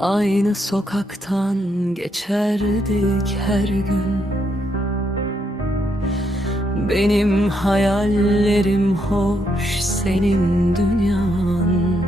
Aynı sokaktan geçerdik her gün. Benim hayallerim hoş senin dünyan.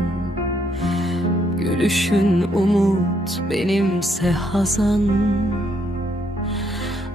Gülüşün umut benimse hazan.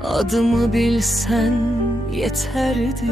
Adımı bilsen yeterdi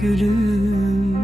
gülüm.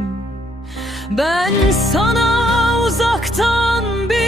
Ben sana uzaktan bir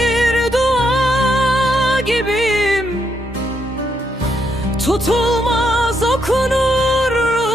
Tutulmaz okunur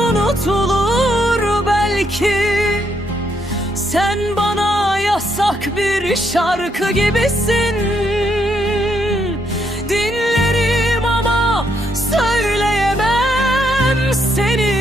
unutulur belki. Sen bana yasak bir şarkı gibisin. Dinlerim ama söyleyemem seni.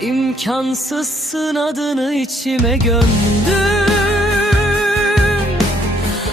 İmkansızsın adını içime gömdüm.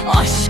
Aşkımdan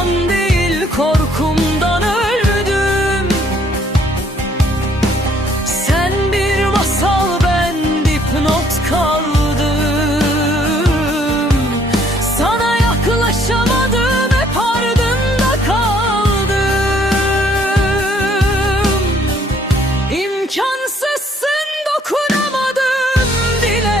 İmkansızsın dokunamadım dile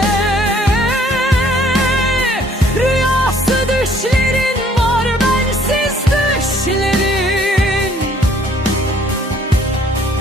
Rüyası düşlerin var bensiz düşlerin.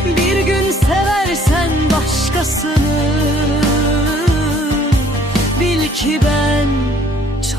Bir gün seversen başkasını Bil ki ben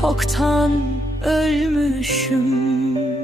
çoktan ölmüşüm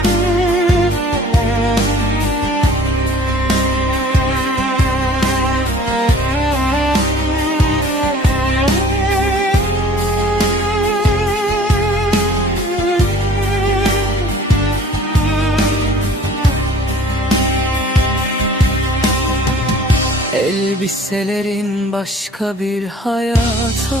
Elbiselerin başka bir hayata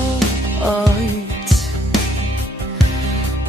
ait.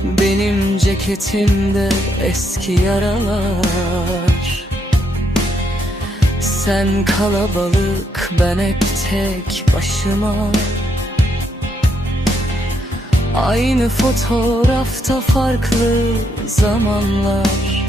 Benim ceketimde eski yaralar. Sen kalabalık ben hep tek başıma. Aynı fotoğrafta farklı zamanlar.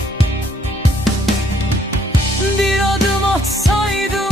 Bir adım atsaydım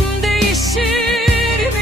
değişir?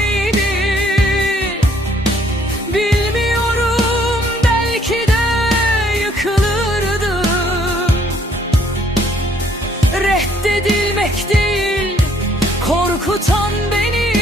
Bilmiyorum belki de yıkılırdım. Reddedilmek değil korkutan beni.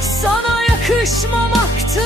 Sana yakışmamaktı.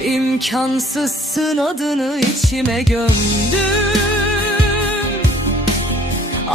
İmkansızsın adını içime gömdüm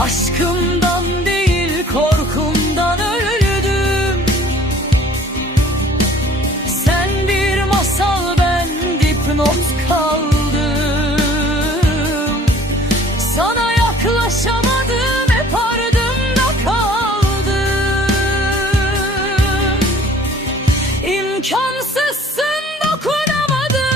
Aşkımdan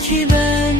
Bil ki ben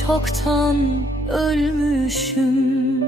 çoktan ölmüşüm